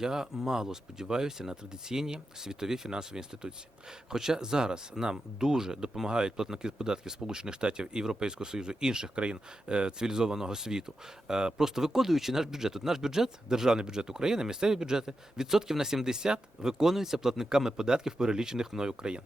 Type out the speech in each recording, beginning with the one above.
Я мало сподіваюся на традиційні світові фінансові інституції. Хоча зараз нам дуже допомагають платники податків Сполучених Штатів і Європейського Союзу інших країн е, цивілізованого світу, е, просто виконуючи наш бюджет. От наш бюджет, державний бюджет України, місцеві бюджети, відсотків на 70 виконуються платниками податків перелічених мною країн.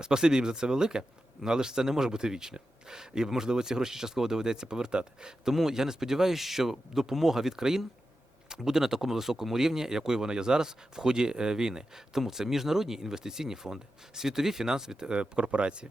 Спасибі їм за це велике, але ж це не може бути вічне. І можливо ці гроші частково доведеться повертати. Тому я не сподіваюся, що допомога від країн буде на такому високому рівні, якою вона є зараз в ході е, війни. Тому це міжнародні інвестиційні фонди, світові фінансові е, корпорації.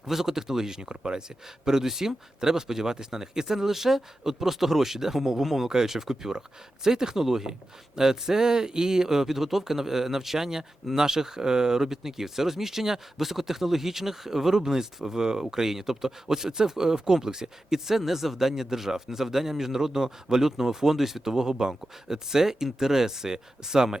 Високотехнологічні корпорації. Передусім, треба сподіватися на них. І це не лише от просто гроші, да, умов, умовно кажучи, в купюрах. Це і технології, е, це і е, підготовка е, навчання наших робітників, це розміщення високотехнологічних виробництв в Україні. Тобто, ось це в, комплексі. І це не завдання держав, не завдання Міжнародного валютного фонду і Світового банку. Це інтереси саме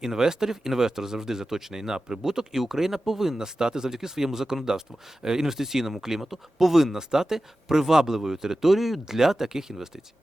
інвесторів. Інвестор завжди заточений на прибуток, і Україна повинна стати завдяки своєму законодавству е, інвестиційному клімату, повинна стати привабливою територією для таких інвестицій.